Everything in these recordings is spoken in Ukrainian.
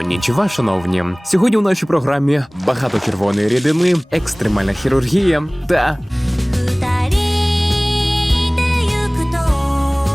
Конічва, шановні. Сьогодні у нашій програмі багато червоної рідини, екстремальна хірургія та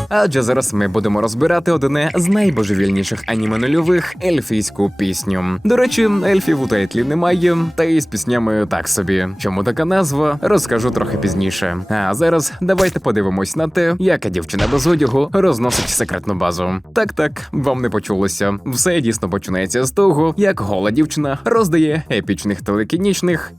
Адже зараз ми будемо розбирати одне з найбожевільніших аніме нульових ельфійську пісню. До речі, ельфів у тайтлі немає, та і з піснями так собі. Чому така назва, розкажу трохи пізніше. А зараз давайте подивимось на те, яка дівчина без одягу розносить секретну базу. Так, так, вам не почулося. Все дійсно починається з того, як гола дівчина роздає епічних телекінічних,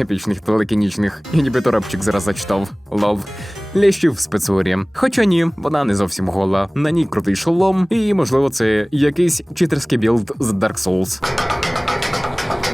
епічних телекінічних, і нібито рапчик зараз зачитав. Лов. Лящів в спецурі. Хоча ні, вона не зовсім гола. На ній крутий шолом, і можливо, це якийсь читерський білд з Dark Souls.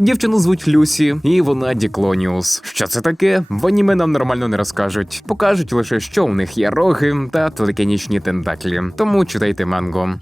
Дівчину звуть Люсі, і вона Діклоніус. Що це таке? В аніме нам нормально не розкажуть. Покажуть лише, що у них є роги та телекінічні тентаклі. Тому читайте манго.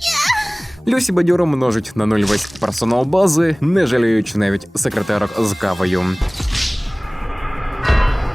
Люсі бадьоро множить на нуль весь персонал бази, не жаліючи навіть секретерок з кавою.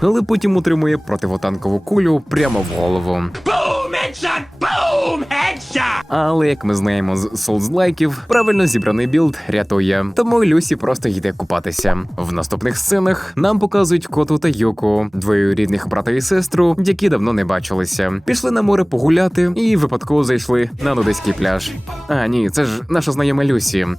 Але потім утримує противотанкову кулю прямо в голову. Boom! Headshot! Boom! Headshot! Геться! Але як ми знаємо з солдзлайків, правильно зібраний білд рятує. Тому Люсі просто йде купатися. В наступних сценах нам показують коту та Йоку, двоюрідних брата і сестру, які давно не бачилися. Пішли на море погуляти і випадково зайшли на нудиський пляж. А ні, це ж наша знайома Люсі,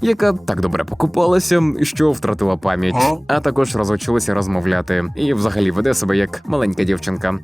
яка так добре покупалася, що втратила пам'ять, а також розучилася розмовляти і взагалі веде себе як маленька дівчинка.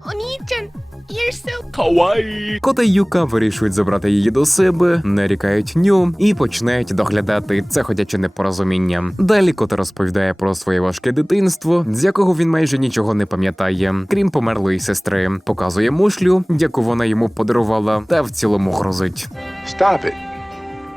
Кота Юка вирішують забрати її до себе, нарікають ню і починають доглядати це ходяче непорозуміння. Далі кота розповідає про своє важке дитинство, з якого він майже нічого не пам'ятає, крім померлої сестри. Показує мушлю, яку вона йому подарувала, та в цілому грозить. Stop it.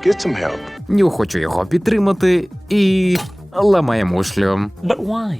Get some help. Ню хоче його підтримати і ламає мушлю. But why?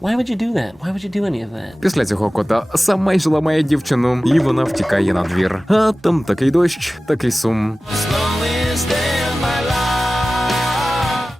Why would you do that? Why would you do any of that? Після цього кота сам майже ламає дівчину, і вона втікає на двір. А там такий дощ, такий сум.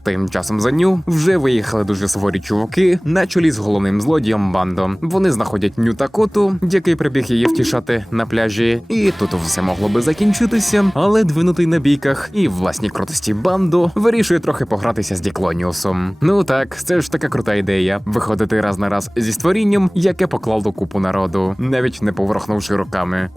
Тим часом за ню вже виїхали дуже суворі чуваки на чолі з головним злодієм Бандо. Вони знаходять ню та коту, який прибіг її втішати на пляжі. І тут все могло би закінчитися, але двинутий на бійках і власній крутості Бандо вирішує трохи погратися з Діклоніусом. Ну так, це ж така крута ідея виходити раз на раз зі створінням, яке поклало купу народу, навіть не поворухнувши руками.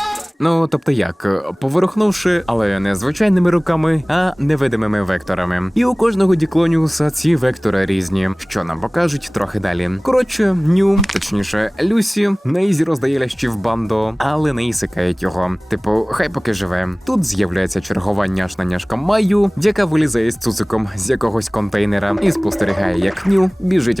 Ну, тобто як, поворухнувши, але не звичайними руками, а невидимими векторами. І у кожного діклоніуса ці вектори різні, що нам покажуть трохи далі. Коротше, ню, точніше, Люсі, на ізі роздає лящів бандо, але не ісикають його. Типу, хай поки живе. Тут з'являється чергова няшна няшка Маю, яка вилізає з цуциком з якогось контейнера і спостерігає, як ню біжить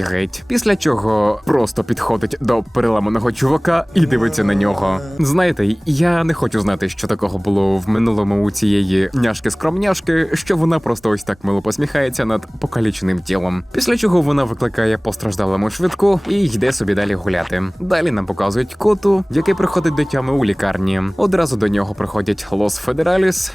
геть. Після чого просто підходить до переламаного чувака і дивиться на нього. Знаєте, я не хочу знати, що такого було в минулому у цієї няшки скромняшки, що вона просто ось так мило посміхається над покаліченим тілом. Після чого вона викликає постраждалому швидку і йде собі далі гуляти. Далі нам показують коту, який приходить до тями у лікарні. Одразу до нього приходять Лос Федераліс,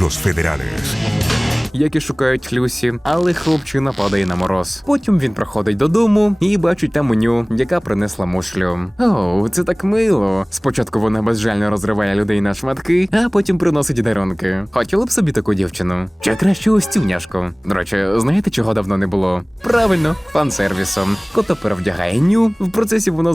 Лос federales. Які шукають Люсі, але хлопчина падає на мороз. Потім він приходить додому і бачить там меню, яка принесла мушлю. О, це так мило. Спочатку вона безжально розриває людей на шматки, а потім приносить дарунки. Хотіли б собі таку дівчину? Чи краще ось цю няшку? До речі, знаєте, чого давно не було? Правильно, фан-сервісом. Кота перевдягає ню, в процесі воно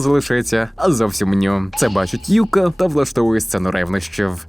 залишається, а зовсім ню. Це бачить Юка та влаштовує сцену ревнощів.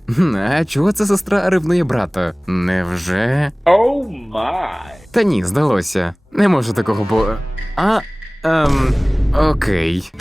А чого це сестра ревнує брата? Невже? Oh май. Та ні, здалося. Не може такого бо. А. Ем. Окей.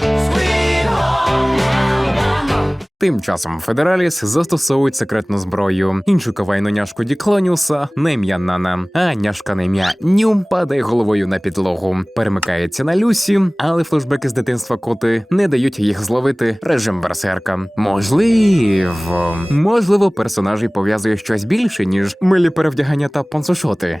Тим часом Федераліс застосовують секретну зброю. Іншу кавайну няшку Діклоніуса ім'я Нана, а няшка на ім'я Ню падає головою на підлогу, перемикається на Люсі, але флешбеки з дитинства коти не дають їх зловити режим берсерка. Можливо, можливо, персонажі пов'язує щось більше, ніж милі перевдягання та пансушоти.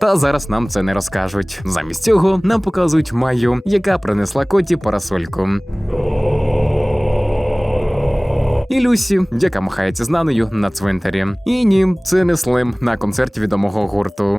Та зараз нам це не розкажуть. Замість цього нам показують Маю, яка принесла коті парасольку. Люсі, яка махається з наною на цвинтарі. І ні, це не слим на концерті відомого гурту.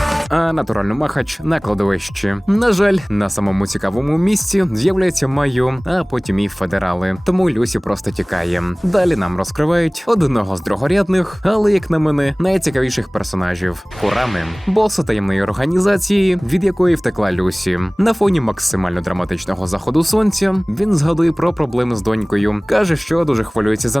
А натурально махач на кладовищі. На жаль, на самому цікавому місці з'являється Маю, а потім і федерали. Тому Люсі просто тікає. Далі нам розкривають одного з другорядних, але як на мене, найцікавіших персонажів Курами, боса таємної організації, від якої втекла Люсі. На фоні максимально драматичного заходу сонця він згадує про проблеми з донькою, каже, що дуже хвилюється за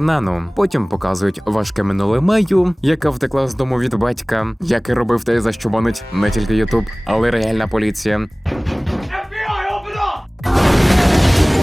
нану. Потім показують важке минуле Маю, яка втекла з дому від батька, як і робив те, за що банить не тільки Ютуб, але й реальна поліція.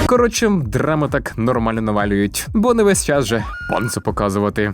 Коротше, драми так нормально навалюють, бо не весь час же панцу показувати.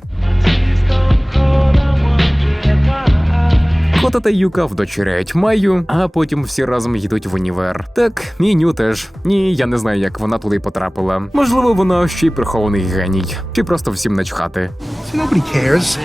Кота та Юка вдочеряють Маю, а потім всі разом йдуть в універ. Так, і Ню теж. Ні, я не знаю, як вона туди потрапила. Можливо, вона ще й прихований геній, чи просто всім начхати. Nobody cares.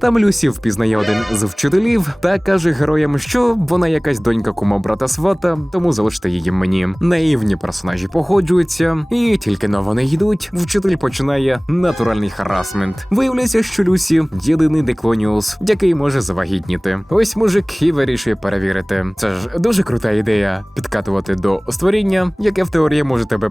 Там Люсі впізнає один з вчителів та каже героям, що вона якась донька кума брата свата, тому залиште її мені. Наївні персонажі погоджуються, і тільки но вони йдуть, вчитель починає натуральний харасмент. Виявляється, що Люсі єдиний деклоніус, який може завагітніти. Ось мужик і вирішує перевірити. Це ж дуже крута ідея підкатувати до створіння, яке в теорії може тебе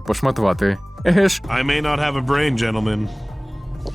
пошматувати. Еге ж. I may not have a brain, gentlemen,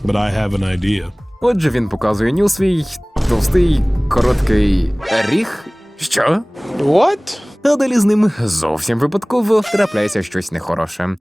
but I have an idea. Отже, він показує Ню свій товстий, короткий ріг. Що? What? А далі з ним зовсім випадково трапляється щось нехороше.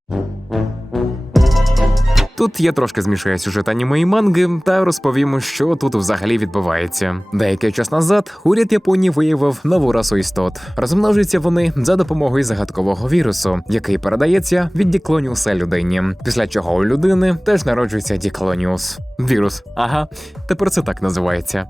Тут я трошки змішаю сюжет аніме і манги та розповім, що тут взагалі відбувається. Деякий час назад уряд Японії виявив нову расу істот. Розмножуються вони за допомогою загадкового вірусу, який передається від Діклоніуса людині. Після чого у людини теж народжується Діклоніус. Вірус. Ага, тепер це так називається.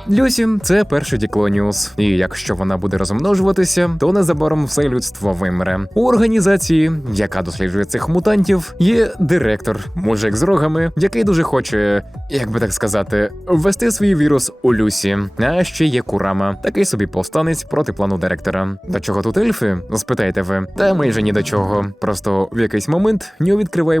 Люсі це перший Діклоніус, і якщо вона буде розмножуватися, то незабаром все людство вимре. У організації, яка досліджує цих мутантів, є директор, мужик з рогами, який дуже хоче, як би так сказати, ввести свій вірус у Люсі. А ще є Курама, такий собі повстанець проти плану директора. До чого тут ельфи? Спитаєте ви? Та майже ні до чого. Просто в якийсь момент Ньо відкриває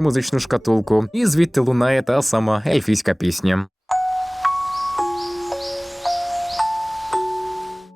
музичну шкатулку, і звідти лунає та сама ельфійська пісня.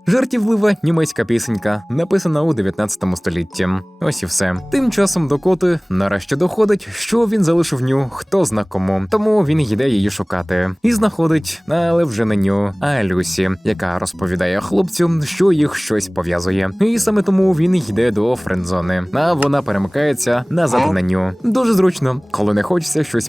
Жартівлива німецька пісенька, написана у 19 столітті. Ось і все. Тим часом до коти нарешті доходить, що він залишив ню хто зна кому, тому він йде її шукати і знаходить, але вже не ню, а Люсі, яка розповідає хлопцю, що їх щось пов'язує. І саме тому він йде до френдзони, а вона перемикається назад на ню. Дуже зручно, коли не хочеться щось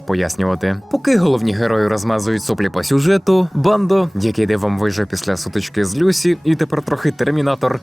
пояснювати. Поки головні герої розмазують соплі по сюжету, бандо, який дивом вижив після сутички з Люсі, і тепер трохи термінатор.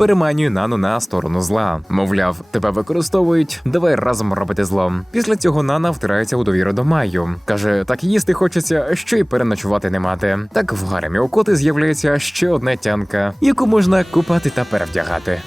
Переманює Нану на сторону зла. Мовляв, тебе використовують, давай разом робити зло. Після цього Нана втирається у довіру до Маю. Каже, так їсти хочеться, що й переночувати не мати. Так в гаремі у коти з'являється ще одна тянка, яку можна купати та перевдягати.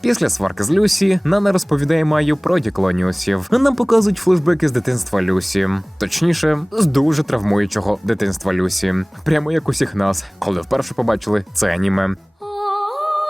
Після сварки з Люсі Нана розповідає Маю про діклоніусів. Нам показують флешбеки з дитинства Люсі, точніше, з дуже травмуючого дитинства Люсі, прямо як усіх нас, коли вперше побачили це аніме.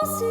si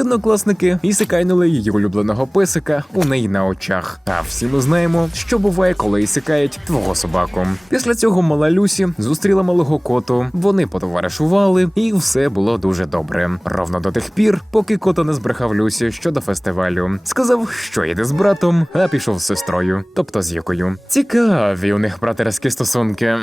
однокласники ісикайнули її улюбленого песика у неї на очах. А всі ми знаємо, що буває, коли ісикають твого собаку. Після цього мала Люсі зустріла малого коту. Вони потоваришували, і все було дуже добре. Ровно до тих пір, поки кота не збрехав Люсі щодо фестивалю. Сказав, що йде з братом, а пішов з сестрою, тобто з Юкою. Цікаві у них братерські стосунки.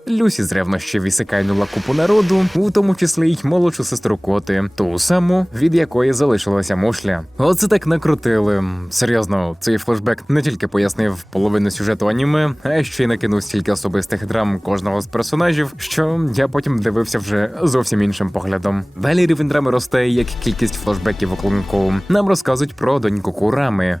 Люсі з ревнощів ісикайнула купу народу, у тому числі й молодшу сестру коти, ту саму, від якої залишилася мушля. Оце так накрутили. Серйозно, цей флешбек не тільки пояснив половину сюжету аніме, а ще й накинув стільки особистих драм кожного з персонажів, що я потім дивився вже зовсім іншим поглядом. Далі рівень драми росте, як кількість флешбеків у клинку. Нам розказують про доньку Курами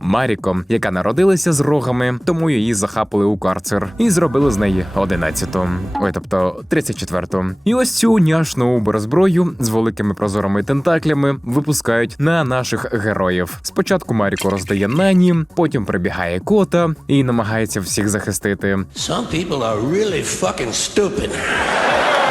Маріко, яка народилася з рогами, тому її захапали у карцер і зробили з неї 11-ту. Ой, тобто 34-ту. І ось цю няшну уберозброю з великими прозорими тентаклями випускають на наших героїв. Спочатку Маріко роздає нані, потім прибігає кота і намагається всіх захистити. Some people are really fucking stupid.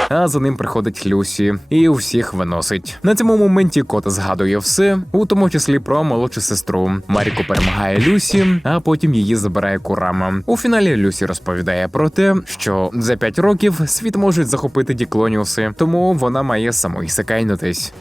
А за ним приходить Люсі і усіх виносить. На цьому моменті кота згадує все, у тому числі про молодшу сестру. Маріко перемагає Люсі, а потім її забирає Курама. У фіналі Люсі розповідає про те, що за 5 років світ можуть захопити діклоніуси, тому вона має самоісекайнутись.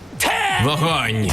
Вогонь!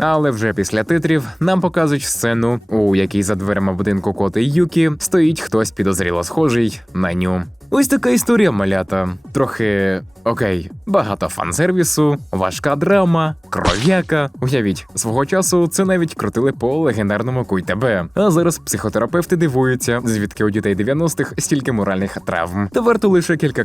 Але вже після титрів нам показують сцену, у якій за дверима будинку коти Юкі стоїть хтось підозріло схожий на ню. Ось така історія малята. Трохи окей, багато фан-сервісу, важка драма, кров'яка. Уявіть, свого часу це навіть крутили по легендарному Куй тебе. А зараз психотерапевти дивуються, звідки у дітей 90-х стільки моральних травм. Та варто лише кілька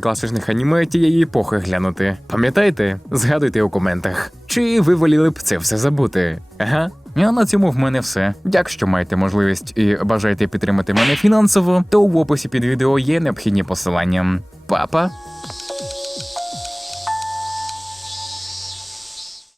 класичних аніме тієї епохи глянути. Пам'ятаєте? Згадуйте у коментах. Чи ви воліли б це все забути? Ага. А на цьому в мене все. Якщо маєте можливість і бажаєте підтримати мене фінансово, то в описі під відео є необхідні посилання. Папа.